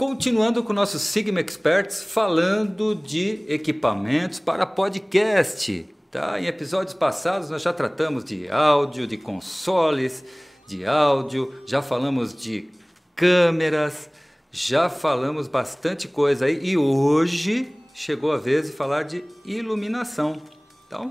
Continuando com o nosso Sigma Experts, falando de equipamentos para podcast. Tá? Em episódios passados nós já tratamos de áudio, de consoles, de áudio, já falamos de câmeras, já falamos bastante coisa aí e hoje chegou a vez de falar de iluminação. Então,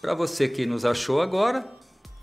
para você que nos achou agora,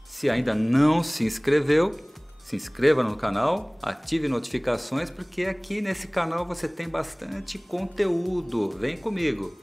se ainda não se inscreveu, se inscreva no canal, ative notificações, porque aqui nesse canal você tem bastante conteúdo. Vem comigo!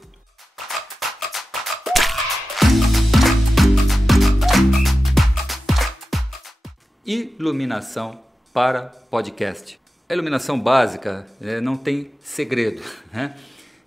Iluminação para podcast. A iluminação básica né, não tem segredo. Né?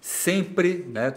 Sempre né,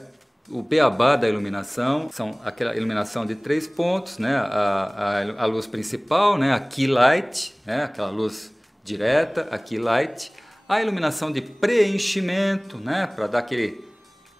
o beabá da iluminação são aquela iluminação de três pontos, né? a, a, a luz principal, né? a key light, né? aquela luz direta, a key light, a iluminação de preenchimento, né? para dar aquele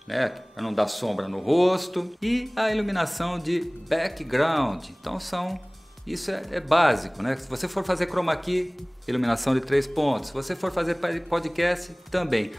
né, para não dar sombra no rosto, e a iluminação de background. Então são isso é, é, básico, né? Se você for fazer chroma key, iluminação de três pontos. Se você for fazer podcast, também.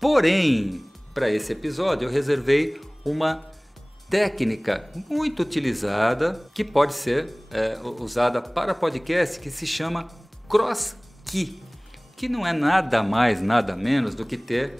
Porém, para esse episódio, eu reservei uma técnica muito utilizada que pode ser é, usada para podcast que se chama cross key, que não é nada mais, nada menos do que ter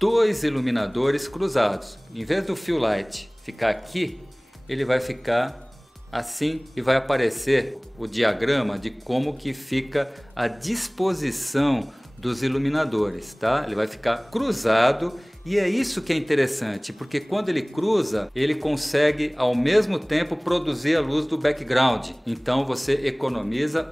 dois iluminadores cruzados. Em vez do fill light ficar aqui, ele vai ficar assim e vai aparecer o diagrama de como que fica a disposição dos iluminadores, tá? Ele vai ficar cruzado e é isso que é interessante, porque quando ele cruza, ele consegue ao mesmo tempo produzir a luz do background. Então você economiza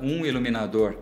um iluminador.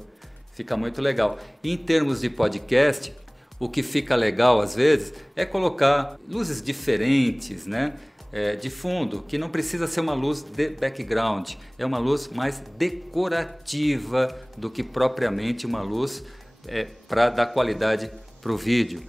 Fica muito legal. Em termos de podcast, o que fica legal às vezes é colocar luzes diferentes, né? É, de fundo, que não precisa ser uma luz de background, é uma luz mais decorativa do que propriamente uma luz é, para dar qualidade para o vídeo.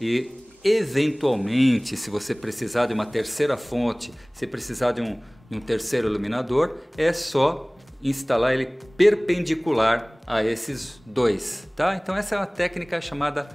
E Eventualmente, se você precisar de uma terceira fonte, se precisar de um, de um terceiro iluminador, é só instalar ele perpendicular a esses dois, tá? Então essa é uma técnica chamada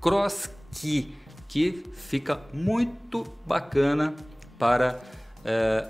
cross key, que fica muito bacana para é,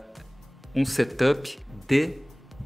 um setup de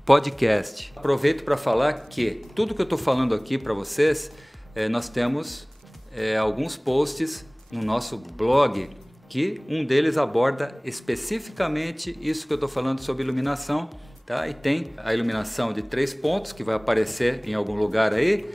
podcast. Aproveito para falar que tudo que eu estou falando aqui para vocês, é, nós temos é, alguns posts no nosso blog, que um deles aborda especificamente isso que eu estou falando sobre iluminação, tá? E tem a iluminação de três pontos que vai aparecer em algum lugar aí,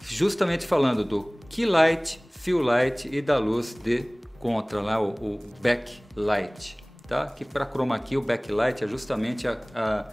justamente falando do key light, fill light e da luz de contra lá o, o backlight, tá? Que para chroma key o backlight é justamente a, a,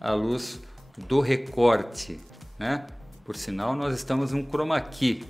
a luz do recorte, né? Por sinal, nós estamos um chroma key,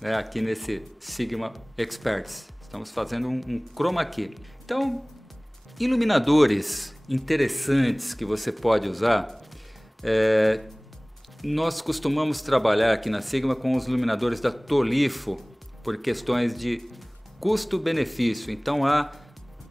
né, aqui nesse Sigma Experts. Estamos fazendo um, um chroma key. Então, iluminadores interessantes que você pode usar. É, nós costumamos trabalhar aqui na Sigma com os iluminadores da Tolifo por questões de custo-benefício. Então, há,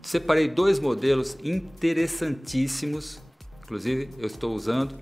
separei dois modelos interessantíssimos. Inclusive, eu estou usando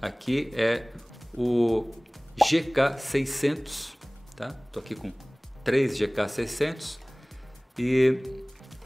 aqui é o GK600 tá? Tô aqui com 3 GK600 e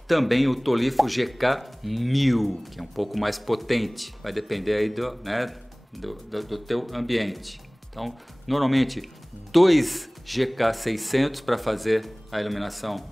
também o Tolifo GK1000, que é um pouco mais potente, vai depender aí do, né, do, do, do teu ambiente. Então, normalmente 2 GK600 para fazer a iluminação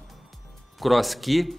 cross key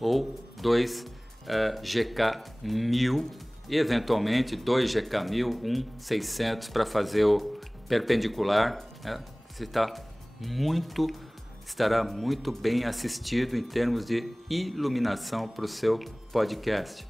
ou 2 uh, GK1000 e eventualmente 2 GK1000, 1 600 para fazer o perpendicular. Né? Você está muito estará muito bem assistido em termos de iluminação para o seu podcast.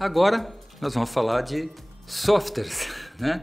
Agora nós vamos falar de softwares, né?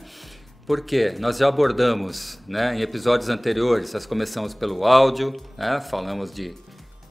Porque nós já abordamos né, em episódios anteriores, nós começamos pelo áudio, né, falamos de,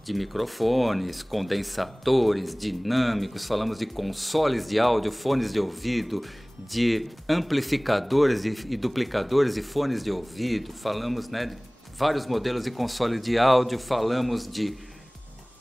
de microfones, condensadores dinâmicos, falamos de consoles de áudio, fones de ouvido, de amplificadores e, e duplicadores e fones de ouvido, falamos né, de vários modelos de console de áudio, falamos de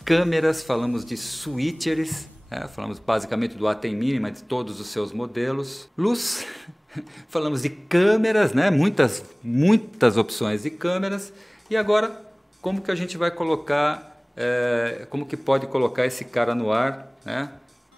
câmeras, falamos de switchers, né? falamos basicamente do ATEM Mini, mas de todos os seus modelos. Luz, falamos de câmeras, né? muitas, muitas opções de câmeras. E agora, como que a gente vai colocar, é, como que pode colocar esse cara no ar? Né?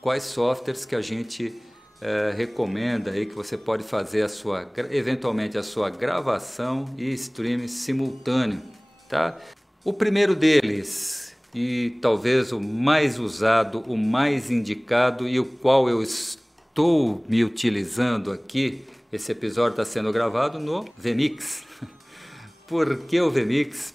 Quais softwares que a gente é, recomenda aí que você pode fazer a sua, eventualmente a sua gravação e stream simultâneo, tá? O primeiro deles e talvez o mais usado, o mais indicado e o qual eu estou me utilizando aqui, esse episódio está sendo gravado no VMix. Por que o VMix?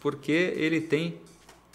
Porque ele tem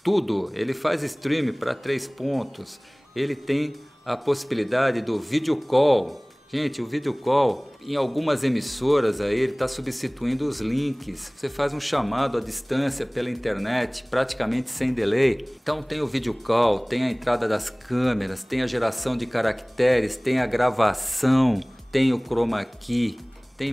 tudo. Ele faz stream para três pontos. Ele tem a possibilidade do video call. Gente, o video call em algumas emissoras aí ele está substituindo os links. Você faz um chamado à distância pela internet, praticamente sem delay. Então tem o video call, tem a entrada das câmeras, tem a geração de caracteres, tem a gravação, tem o chroma key, tem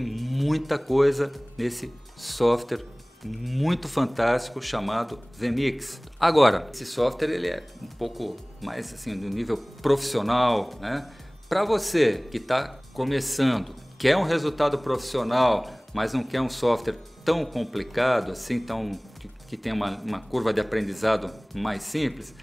muita coisa nesse software muito fantástico chamado VMix. Agora, esse software ele é um pouco mais assim do nível profissional, né? Para você que está começando, quer um resultado profissional, mas não quer um software tão complicado assim, tão que, que tem uma, uma curva de aprendizado mais simples,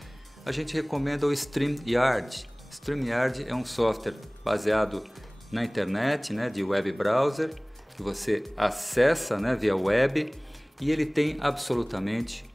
a gente recomenda o StreamYard. StreamYard é um software baseado na internet, né, de web browser, que você acessa né, via web e ele tem absolutamente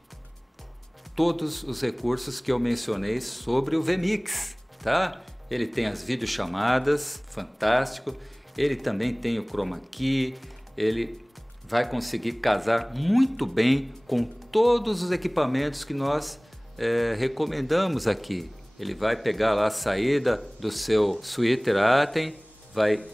todos os recursos que eu mencionei sobre o VMix, tá? Ele tem as videochamadas, fantástico. Ele também tem o chroma key, ele vai conseguir casar muito bem com todos os equipamentos que nós é, recomendamos aqui. Ele vai pegar lá a saída do seu Twitter Atem, vai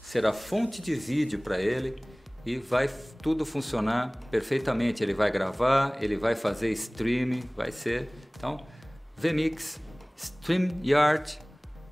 ser a fonte de vídeo para ele e vai tudo funcionar perfeitamente. Ele vai gravar, ele vai fazer streaming, vai ser. Então, VMix, StreamYard,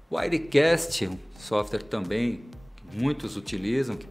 Widecast, um software também que muitos utilizam, que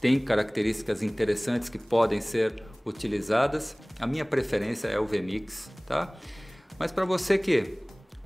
tem características interessantes que podem ser utilizadas. A minha preferência é o VMix, tá? Mas para você que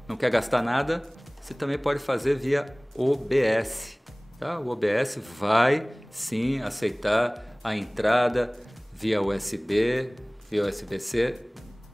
não quer gastar nada, você também pode fazer via OBS. Tá? O OBS vai sim aceitar a entrada via USB, via USB-C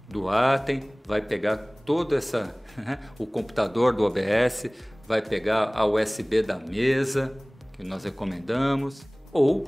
do Atem, vai pegar todo essa o computador do OBS, vai pegar a USB da mesa que nós recomendamos ou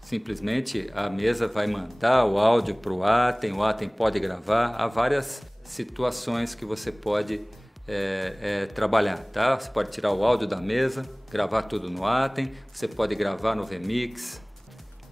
simplesmente a mesa vai mandar o áudio para o Atem, o Atem pode gravar, há várias situações que você pode é, é, trabalhar, tá? Você pode tirar o áudio da mesa, gravar tudo no Atem, você pode gravar no VMix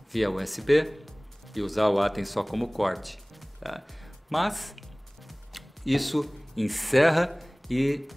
via USB e usar o Atem só como corte, tá? Mas isso encerra e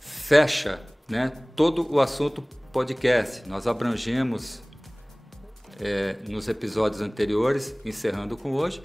fecha, né? Todo o assunto podcast. Nós abrangemos é, nos episódios anteriores, encerrando com hoje,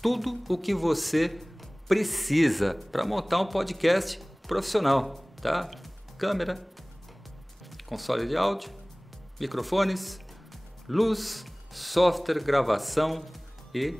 tudo o que você precisa para montar um podcast profissional, tá? Câmera, console de áudio, microfones, luz, software, gravação e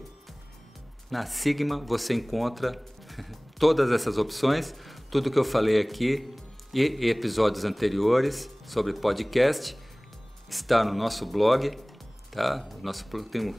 na Sigma você encontra todas essas opções, tudo que eu falei aqui e episódios anteriores sobre podcast está no nosso blog, tá? Nosso blog tem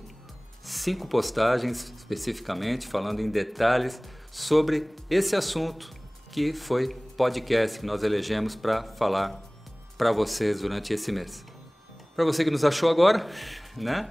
cinco postagens especificamente falando em detalhes sobre esse assunto que foi podcast que nós elegemos para falar para vocês durante esse mês. Para você que nos achou agora, né,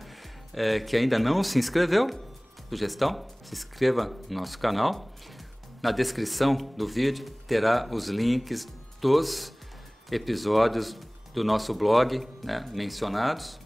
é, que ainda não se inscreveu, sugestão, se inscreva no nosso canal. Na descrição do vídeo terá os links dos episódios do nosso blog né, mencionados.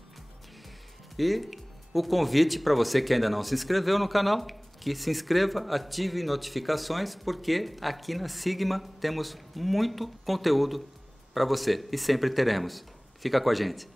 E o convite para você que ainda não se inscreveu no canal que se inscreva, ative notificações, porque aqui na Sigma temos muito conteúdo para você e sempre teremos. Fica com a gente.